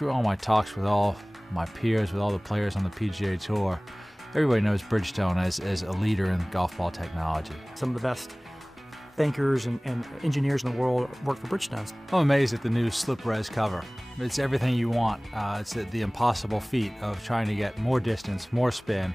through all my talks with all my peers, with all the players on the PGA Tour, everybody knows Bridgestone as, as a leader in golf ball technology. Some of the best thinkers and, and engineers in the world work for Bridgestone. I'm amazed at the new Slip Res cover. It's everything you want. Uh, it's the, the impossible feat of trying to get more distance, more spin,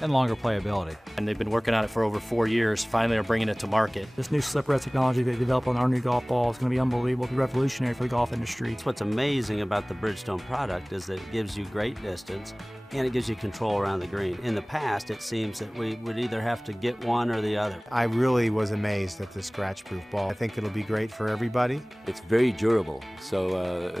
and longer playability. And they've been working on it for over four years. Finally, are bringing it to market. This new slip res technology they developed on our new golf ball is going to be unbelievable, be revolutionary for the golf industry. What's amazing about the Bridgestone product is that it gives you great distance and it gives you control around the green. In the past, it seems that we would either have to get one or the other. I really was amazed at the scratch-proof ball. I think it'll be great for everybody. It's very durable, so uh,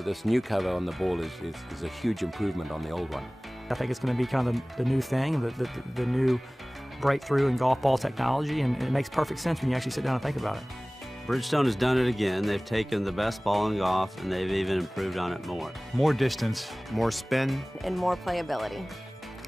this new cover on the ball is, is, is a huge improvement on the old one. I think it's going to be kind of the, the new thing, the, the, the, new breakthrough in golf ball technology, and it makes perfect sense when you actually sit down and think about it. Bridgestone has done it again. They've taken the best ball in golf and they've even improved on it more. More distance, more spin, and more playability.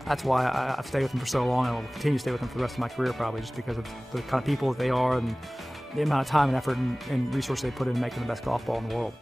That's why I, have stayed with them for so long, and I'll continue to stay with them for the rest of my career, probably just because of the kind of people that they are and the amount of time and effort and, and resources they put in making the best golf ball in the world.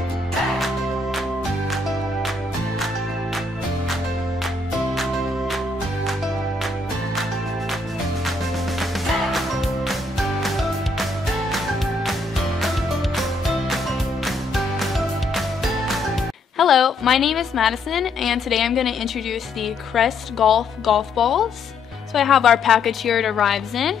Hello, my name is Madison and today I'm going to introduce the Crestgolf golf balls. So I have our package here it arrives in.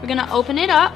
We're going to open it up.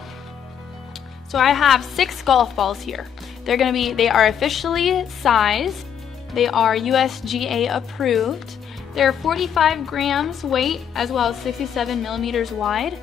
So I have six golf balls here. They're going to be, they are officially sized. They are USGA approved. They're 45 grams weight as well as 67 millimeters wide.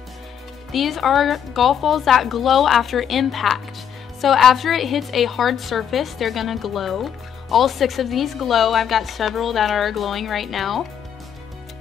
These are golf balls that glow after impact. So after it hits a hard surface, they're gonna glow. All six of these glow. I've got several that are glowing right now.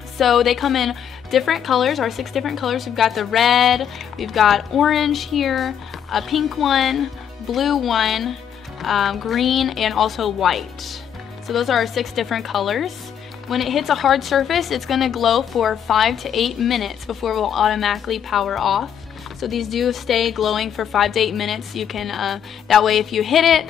So they come in different colors, our six different colors. We've got the red, we've got orange here, a pink one, blue one, um, green, and also white. So those are our six different colors. When it hits a hard surface, it's gonna glow for five to eight minutes before it will automatically power off. So these do stay glowing for five to eight minutes. You can, uh, that way if you hit it,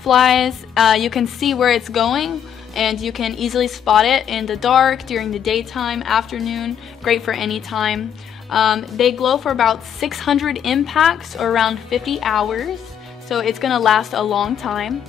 flies, uh, you can see where it's going and you can easily spot it in the dark, during the daytime, afternoon, great for any time. Um, they glow for about 600 impacts or around 50 hours, so it's gonna last a long time.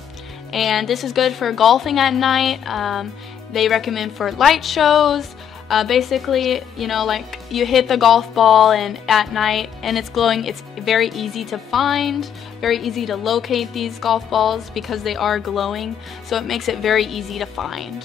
And this is good for golfing at night. Um, they recommend for light shows, uh, basically, you know, like you hit the golf ball and at night and it's glowing, it's very easy to find, very easy to locate these golf balls because they are glowing, so it makes it very easy to find.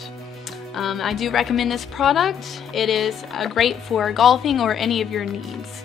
Um, I do recommend this product. It is uh, great for golfing or any of your needs.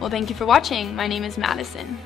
Well, thank you for watching. My name is Madison.